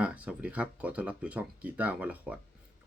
อ่าสวัสดีครับ ขอต้อนรับสู่ช่องกีตาร์วันละคอร์ด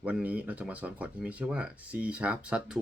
วันนี้เราจะมาสอนคอร์ดที่มีชื่อว่า C sharp sub 2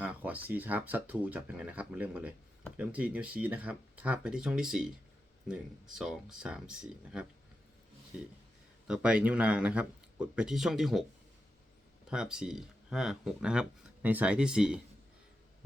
อ่าคอร์ด C sharp sub 2จับยังไงนะครับ มาเริ่มกันเลย เริ่มที่นิ้วชี้นะครับทาบไปที่ช่องที่ 4 1 2 3 4 นะครับ ต่อไปนิ้วนางนะครับ กดไปที่ช่องที่ 6 ทาบ 4 5 6 นะครับ ในสายที่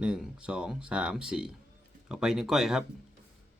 4 1 2 3 4 ต่อไปนิ้วก้อยครับ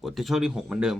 กดที่ช่องที่หกเหมือนเดิม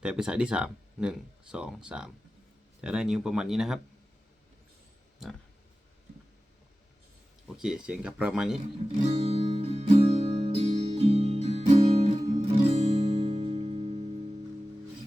แต่ไปสายที่สามหนึ่งสองสามจะได้นิ้วประมาณนี้นะครับโอเค เสียงจะประมาณนี้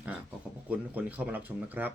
อ่าขอขอบพระคุณทุกคนที่เข้ามารับชมนะครับ